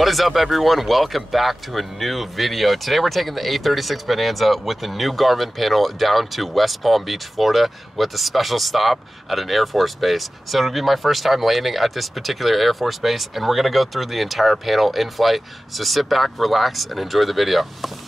What is up everyone? Welcome back to a new video. Today we're taking the A36 Bonanza with the new Garmin panel down to West Palm Beach, Florida with a special stop at an Air Force base. So it'll be my first time landing at this particular Air Force base and we're gonna go through the entire panel in flight. So sit back, relax, and enjoy the video.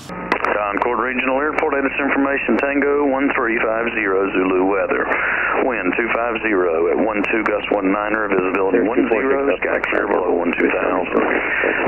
Concord Regional Airport, latest information, Tango 1350 Zulu weather. Wind 250 at 12 gust 19er, visibility 10, sky clear below 12000.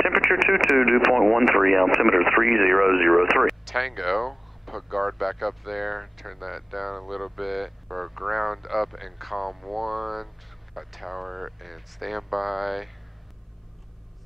Temperature 22, dew point 13, altimeter 3003. Tango, put guard back up there, turn that down a little bit. For ground up and calm one, got tower and standby.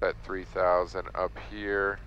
Set 3000 up here.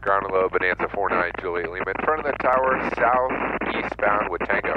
Ground low, Bonanza 49, Juliet Lima. In front of the tower, south eastbound with Tango.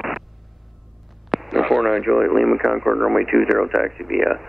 49 Juliet Lima, Concord runway 20, taxi via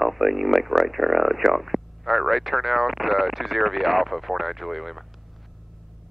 Alpha, and you make a right turn out of Chalk. All right, right turn out, uh, 20 via Alpha, 49 Juliet Lima.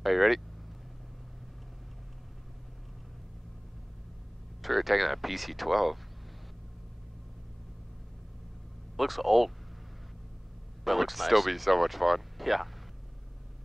Are you ready? Sure, you're taking that PC-12. Looks old. But it Would looks nice. still be so much fun. Yeah.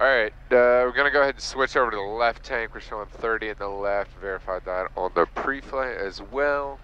All right, uh, we're gonna go ahead and switch over to the left tank. We're showing 30 in the left. Verified that on the pre-flight as well.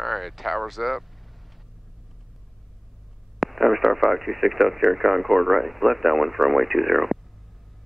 All right, towers up. Tower Star 526 Delta Sierra Concord, right. Left downwind for runway 20.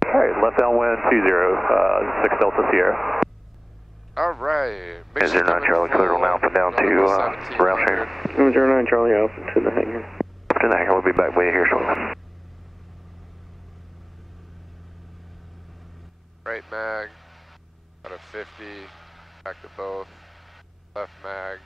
Alright, left downwind 20, uh, 6 Delta Sierra. All right. Make Is there sure not to Charlie cleared on full Alpha down to, level uh, 1700. ground share? Number 09 Charlie Alpha to the hangar. Tonight, we'll be back way here shortly. Right mag, out of 50, back to both. Left mag,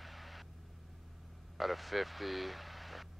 out of 50,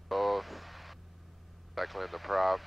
both. Cycling the prop.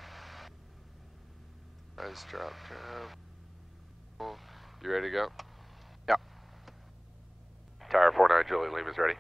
Nice drop trim. Cool. You ready to go? Yeah. Tire 49 Julie Lima's ready.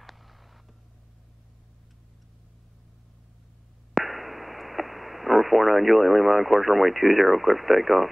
Number 49 Juliet Lima on course runway 20, clear for takeoff.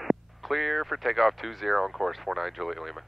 Clear for takeoff 20 on course 49 Juliet Lima.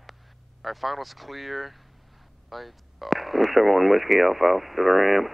Alright, finals clear. Lights off. Number 71 Whiskey Alpha Alpha to the ramp.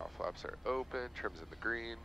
All flaps are open, trims in the green.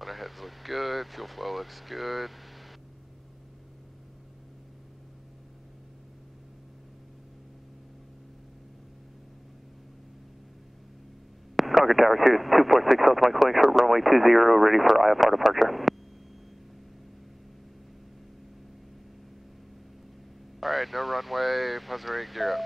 Our heads look good, fuel flow looks good. Tower 2, 246 South Mike Link, short runway 20, ready for IFR departure. Alright, no runway, plus ready, gear up.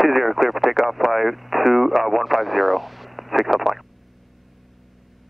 Two zero, clear for takeoff by two, uh, 150, 6 South Mike.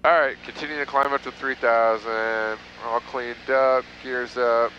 Alright, continue to climb up to 3,000. All cleaned up, gears up.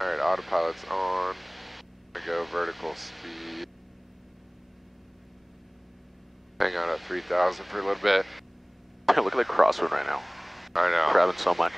Alright, autopilot's on. Gonna go vertical speed. Hang on at 3,000 for a little bit. Look at the crosswind right now. I know. Grabbing so much.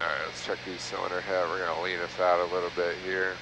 Alright, let's check these cylinder head. We're gonna lean us out a little bit here.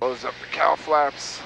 Close up the cowl flaps.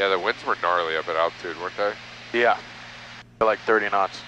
Yeah, the winds were gnarly up at altitude, weren't they? Yeah. They're like 30 knots.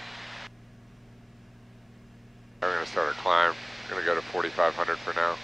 We're gonna start a climb. We're gonna go to 4,500 for now.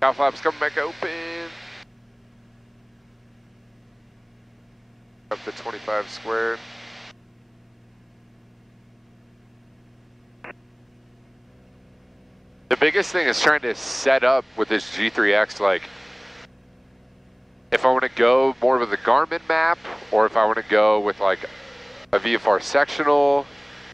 Cowl flaps come back open. Up to 25 squared. Biggest thing is trying to set up with this G3X, like, if I want to go more with the Garmin map, or if I want to go with like a VFR sectional.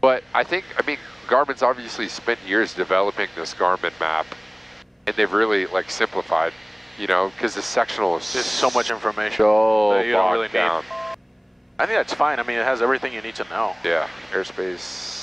But I think, I mean, Garmin's obviously spent years developing this Garmin map, and they've really like simplified, you know, because the sectional is There's so much information. so that you don't really need. I think that's fine. I mean, it has everything you need to know. Yeah, airspace.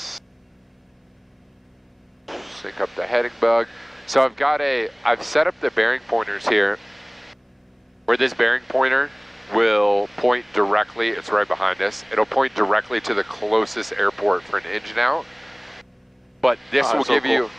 Sync up the heading bug. So I've got a, I've set up the bearing pointers here. where this bearing pointer will point directly, it's right behind us, it'll point directly to the closest airport for an engine out. But this Oh, will so give you,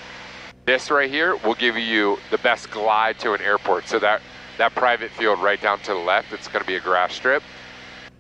this right here will give you the best glide to an airport. So that, that private field right down to the left, it's gonna be a grass strip.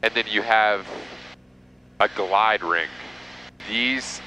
And then you have a glide ring. These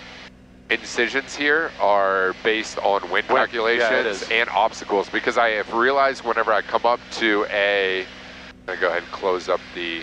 incisions here are based on wind calculations is. and obstacles because I have realized whenever I come up to a, I'm gonna go ahead and close up the,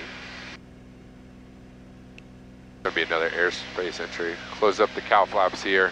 gonna be another airspace entry. Close up the cowl flaps here.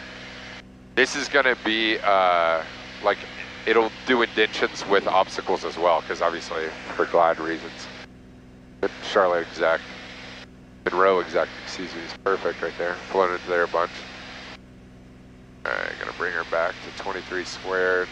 This is gonna be uh, like it'll do indentions with obstacles as well because obviously for glide reasons. Good Charlotte exec. Monroe exec, excuse me, is perfect right there. Flown into there a bunch. Alright, gonna bring her back to 23 squared.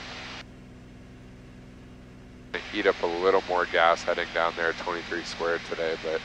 Gonna heat up a little more gas heading down there at 23 squared today, but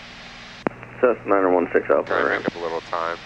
Cessna 916 Alpha. trying to ramp. make up a little time.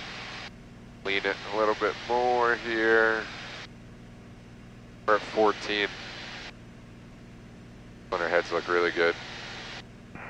Lean it a little bit more here. We're at 14. When our heads look really good.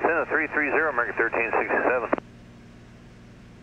Cessna 330, American 1367.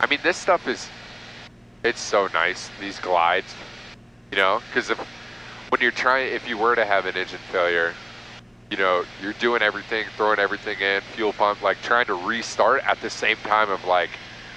I mean, this stuff is, it's so nice, these glides, you know, because if, when you're trying, if you were to have an engine failure, you know, you're doing everything, throwing everything in, fuel pump, like trying to restart at the same time of like,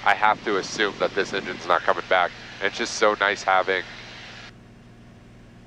I have to assume that this engine's not coming back. And it's just so nice having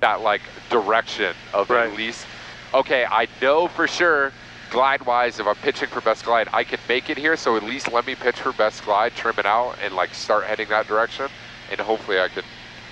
that like direction of Right. at least, okay, I know for sure glide wise, if I'm pitching for best glide, I can make it here. So at least let me pitch for best glide, trim it out, and like start heading that direction. And hopefully I can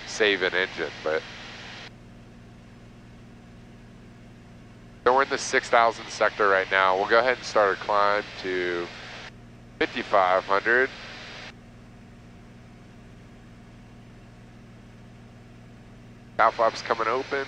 save an engine. But so we're in the 6,000 sector right now. We'll go ahead and start our climb to 5,500. Cowl flaps coming open.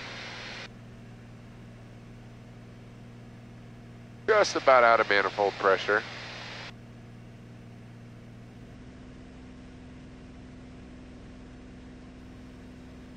Just about out of manifold pressure.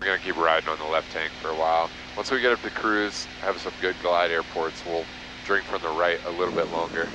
We're gonna keep riding on the left tank for a while. Once we get up to cruise, have some good glide airports, we'll drink from the right a little bit longer.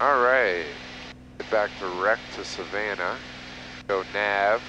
All right, get back direct to Savannah. Go nav.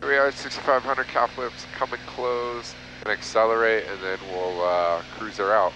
Here we are, 6,500 cowl flaps coming close. Gonna accelerate and then we'll uh, cruise her out.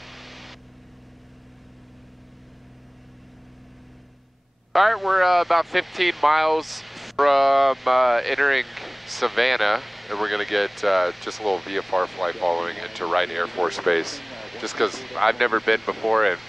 All right, we're uh, about 15 miles from uh, entering Savannah, and we're gonna get uh, just a little VFR flight following into Wright Air Force Base, just because I've never been before and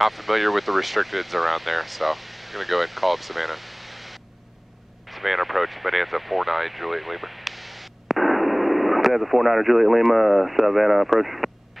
not familiar with the restricteds around there, so I'm gonna go ahead and call up Savannah. Savannah approach, Bonanza 49, Juliet Lima. Bonanza 49 Juliet Lima, Savannah approach.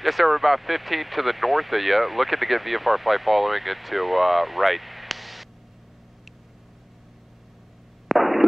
Yes, sir, we're about 15 to the north of you, looking to get VFR flight following into uh, Wright.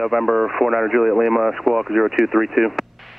November 49 Juliet Lima, squawk 0232.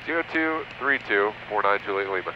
0232, 49 Juliet Lima.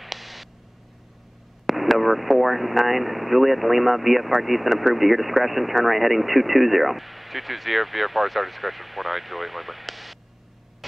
November 49, Juliet Lima, VFR decent approved at your discretion, turn right heading 220. 220, VFR is our discretion, 49 Juliet Lima.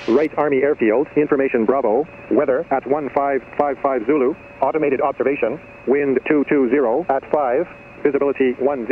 Wright Army Airfield, information Bravo, weather at 1555 Zulu, automated observation, wind 220 at 5, visibility 10,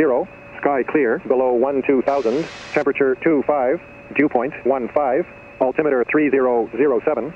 sky clear, below 12,000, temperature 25, dew point 15, altimeter 3007.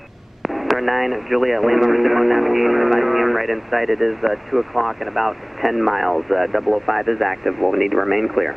Number 9, Juliet Lima, resume on navigation, advising you I'm right in sight. It is uh, 2 o'clock and about 10 miles. Uh, 005 is active. We'll need to remain clear.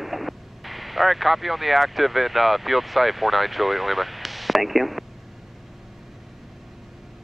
All right, copy on the active in uh, field site, 49 Juliet Lima. Thank you.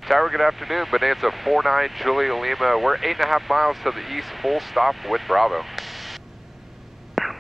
Tower, good afternoon. Bonanza 49 Julia Lima. We're eight and a half miles to the east, full stop with Bravo.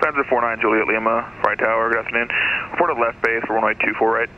Bonanza 49 Juliet Lima, Wright tower, good afternoon. Report at left base for runway 24 right.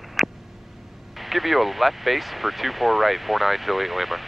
Give you a left base for 24 right, 49 Juliet Lima.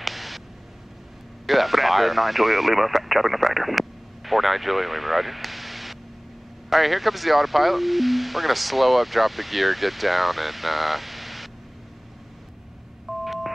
Look at that fire. Bonanza 9 Juliet Lima, chopping the factor. 49 Juliet Lima, roger. All right, here comes the autopilot. We're gonna slow up, drop the gear, get down, and uh,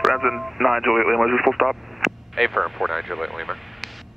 Bonanza 9 Juliet Lima, is this full stop? A firm, 49 Juliet Lima.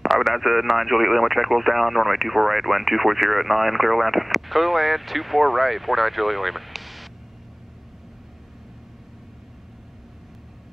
Uh, Bonanza 9 Juliet Lima, check wheels down, runway 24 right, wind 240 at 9, clear land. Clear land, 24 right, 49 Juliet Lima.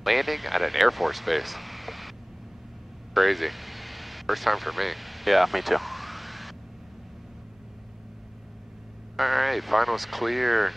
Landing at an Air Force base. Crazy. First time for me. Yeah, me too. Alright, finals clear.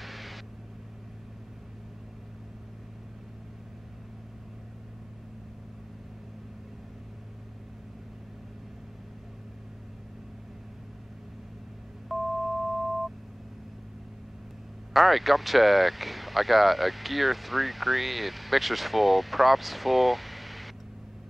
Alright, gum check. I got a gear 3 green, mixture's full, props full,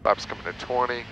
flaps coming to 20.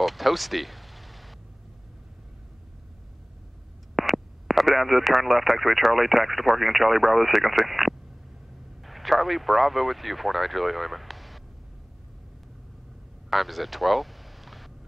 Oh, toasty. Copy down to turn left, taxiway Charlie, taxi to parking in Charlie Bravo sequence. Charlie Bravo with you, 49 Juliet Lima. Time is at 12.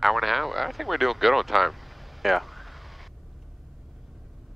Hour and a half. I think we're doing good on time. Yeah.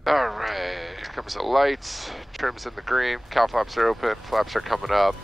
Alright, here comes the lights. Trim's in the green. Cowl flaps are open. Flaps are coming up.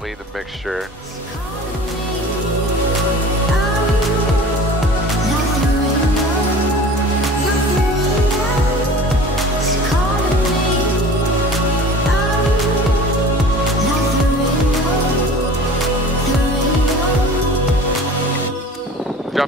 Lean the mixture.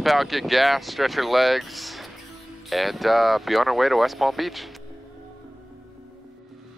Out, get gas, stretch your legs, and uh, be on our way to West Palm Beach.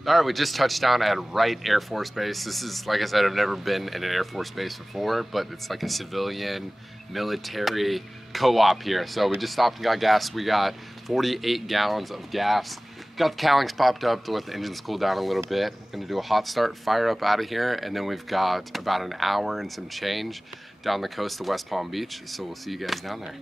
All right, we just touched down at Wright Air Force Base. This is, like I said, I've never been in an Air Force Base before, but it's like a civilian military co-op here. So we just stopped and got gas. We got 48 gallons of gas. Got the cowlings popped up to let the engines cool down a little bit. Gonna do a hot start, fire up out of here, and then we've got about an hour and some change down the coast of West Palm Beach. So we'll see you guys down there.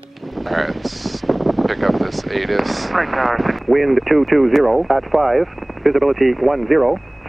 Alright, let's pick up this ATIS. Wright tower, Wind 220 at 5, visibility 10,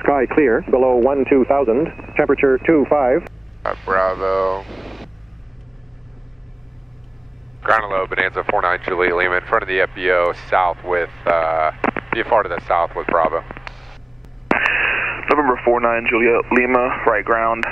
sky clear, below 12,000, temperature 25. Uh, Bravo. Ground low, Bonanza 49 Juliet Lima in front of the FBO, south with, uh, VFR to the south with Bravo. November 49 Juliet Lima, Wright ground.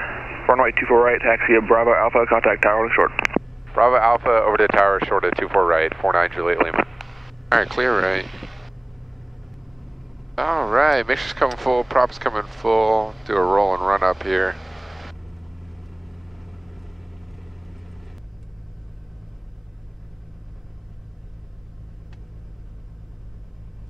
Runway 24 right, taxi Bravo Alpha, contact tower short. Bravo Alpha over to tower short at 24 right, 49 Juliet Lima. Alright, clear right. Alright, mixture's coming full, props coming full. Do a roll and run up here.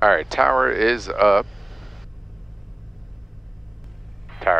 Alright, tower is up.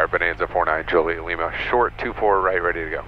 Tower Bonanza 49 Juliet Lima, short 24 right, ready to go.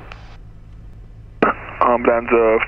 Um, Bonanza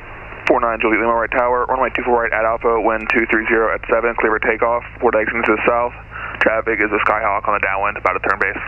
49 Juliet Lima, Wright tower. Runway 24 right at Alpha, wind 230 at 7, clear for takeoff. Port exit to the south. Traffic is a Skyhawk on the downwind, about to turn base.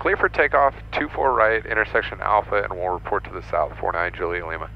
Clear for takeoff, 24 right, intersection Alpha, and we'll report to the south, 49 Juliet Lima.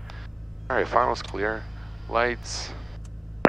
Alright, finals clear. Lights.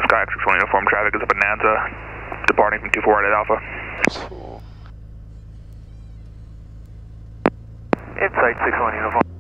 Skyhawk 61 uniform traffic is a Bonanza, departing from 24 right at Alpha. Insight 61 uniform.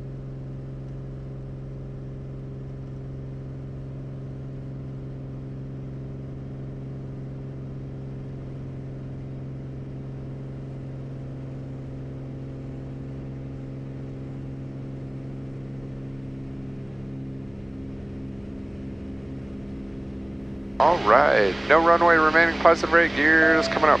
Alright, no runway remaining, positive rate gears coming up.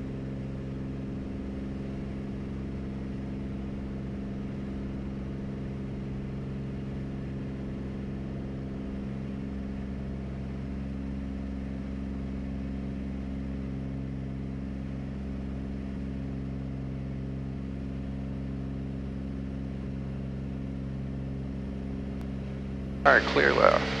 Alright, clear left.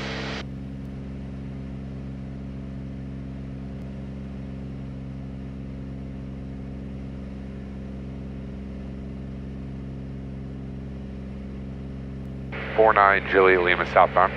Four nine Juliet Lima southbound.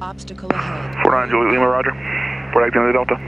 obstacle ahead. 49 Juliet Lima, roger. Port acting the Delta.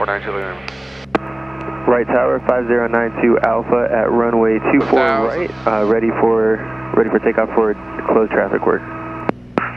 49 Juliet Lima. Wright tower, 5092 Alpha at runway 24 thousand. right, uh, ready for ready for takeoff for closed traffic work.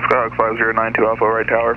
Skyhawk 5092 Alpha, Wright tower.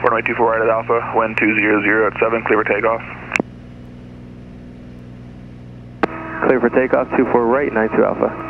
Runway 24 right at Alpha, wind 200 at 7, clear for takeoff. Clear for takeoff, 24 right, 92 Alpha.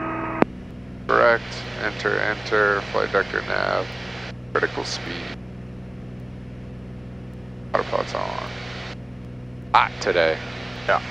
Correct. Enter, enter. Flight vector nav. Critical speed. Autopilot's on. Hot today. Yeah.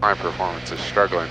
My performance is struggling.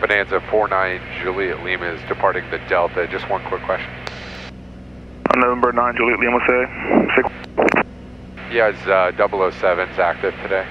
Bonanza 49 Juliet Lima is departing the Delta. Just one quick question. On November 9 Juliet Lima, say. Six, Yeah, is uh, 007's active today?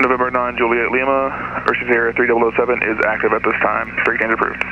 November 9 Juliet Lima, Ursa Area 3007 is active at this time. Straight change approved.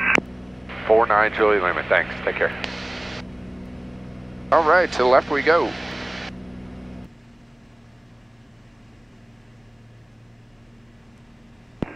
49 Juliet Lima. Thanks. Take care. All right, to the left we go.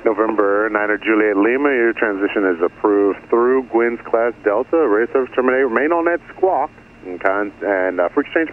November 9er Juliet Lima, your transition is approved through Gwynn's Class Delta. Radio service terminated. Remain on that squawk and, con- and uh, for exchange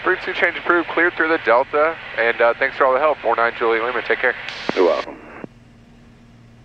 approved. Frequency change approved, cleared through the Delta, and uh, thanks for all the help. 49 Juliet Lima, take care. You're welcome.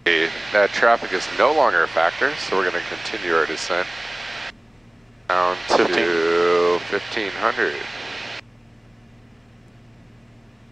Okay, That traffic is no longer a factor, so we're going to continue our descent down to 1500.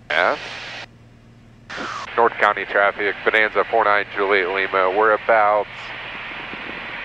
F. North County traffic, Bonanza 49 Juliet Lima. We're about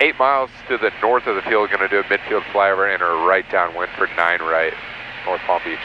eight miles to the north of the field, going to do a midfield flyover and a right downwind for 9 right, North Palm Beach.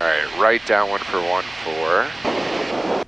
Alright, right downwind for 1 4.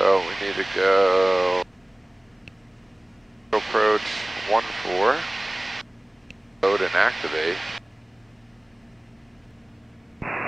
So we need to go approach 1-4, load and activate.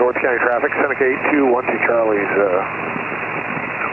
North County traffic, Seneca 8212 Charlie's uh,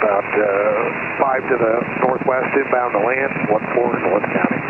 about uh, 5 to the northwest inbound to land, 14 in North County.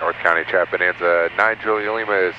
North County Trap Bonanza 9 Julia Lima is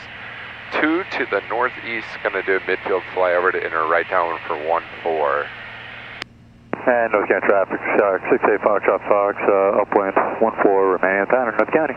2 to the northeast, going to do a midfield flyover to enter right downwind for 1-4. And North County traffic, Shark 68 Foxtrot Fox, uh, upwind 14, remaining at 100 North County.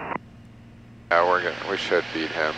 Yeah, we're gonna, we should beat him.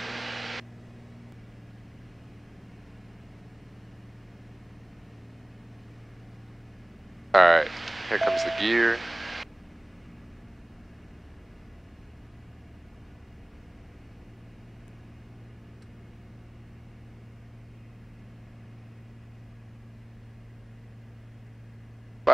Alright, here comes the gear.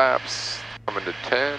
Flaps coming to 10.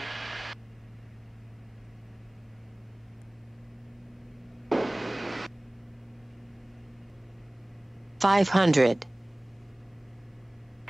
Five hundred.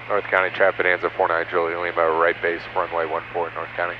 North County Trap Bonanza 49 Julia Lima, right base, runway 14 North County.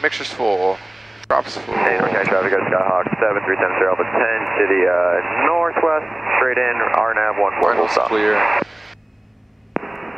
Mixture's full, drops full. Hey, North County traffic, got Skyhawk 7310 Alpha 10 to the uh, northwest, straight in, RNAV 14 full Finals stop. clear.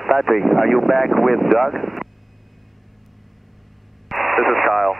Patrick, are you back with Doug? This is Kyle.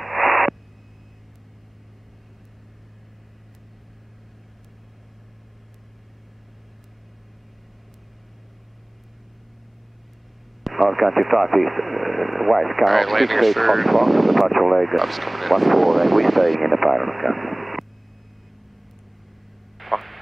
North County Southeast, uh, White Sky, Alright, landing 68 assured. Fox Fox, departure leg coming 14, and we're staying in the pilot sky.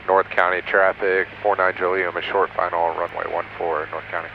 North County traffic, 49 Julia Lima, short final, runway 14 North County.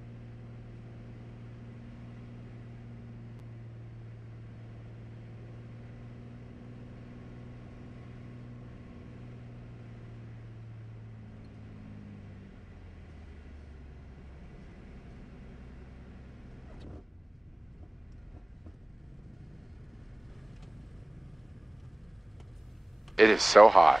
It is so hot.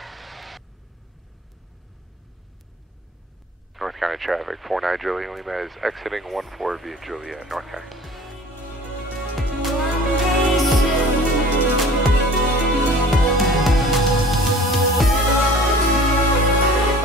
North County traffic, 49 Julia Lima is exiting 14 via Juliet, North County.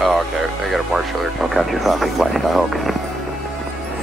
Oh, okay, they got a marshaller. North County Traffic, White Skyhawk.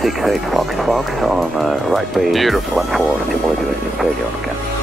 68 Fox Fox on uh, right base. Beautiful. 14, simulated in Stadium, North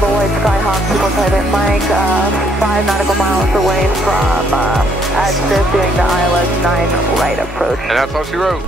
County Emerald Skyhawk, Super Private Mike, uh, 5 nautical miles away from uh, Axis doing the ILS 9 right approach. And that's all she wrote.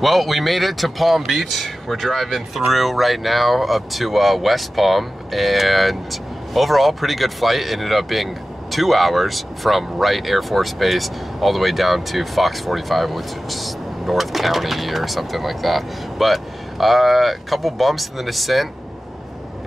Well, we made it to Palm Beach. We're driving through right now up to uh, West Palm, and overall, pretty good flight. Ended up being two hours from Wright Air Force Base all the way down to Fox 45, which is North County or something like that. But a uh, couple bumps in the descent,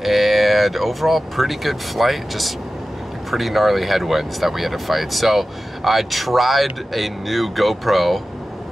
and overall, pretty good flight. Just pretty gnarly headwinds that we had to fight. So I tried a new GoPro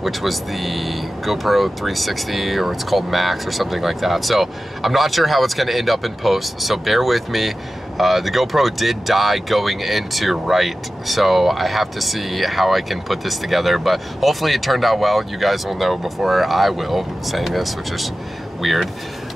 which was the GoPro 360 or it's called Max or something like that. So I'm not sure how it's gonna end up in post, so bear with me. Uh, the GoPro did die going into Wright, so I have to see how I can put this together, but hopefully it turned out well. You guys will know before I will saying this, which is weird.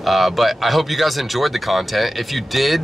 Uh, but I hope you guys enjoyed the content. If you did,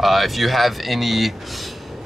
uh, if you have any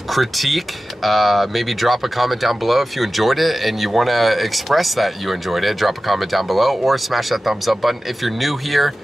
critique, uh, maybe drop a comment down below if you enjoyed it and you want to express that you enjoyed it. Drop a comment down below or smash that thumbs up button. If you're new here,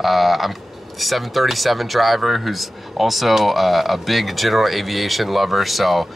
uh, I'm 737 driver who's also uh, a big general aviation lover. So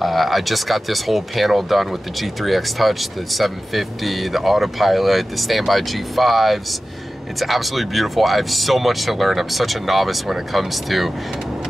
uh, I just got this whole panel done with the G3X Touch, the 750, the autopilot, the standby G5s. It's absolutely beautiful. I have so much to learn. I'm such a novice when it comes to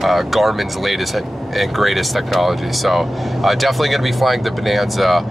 uh, Garmin's latest and greatest technology. So uh, definitely going to be flying the Bonanza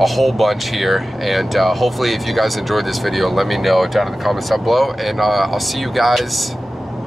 a whole bunch here. And uh, hopefully if you guys enjoyed this video, let me know down in the comments down below. And uh, I'll see you guys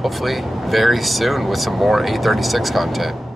hopefully very soon with some more A36 content.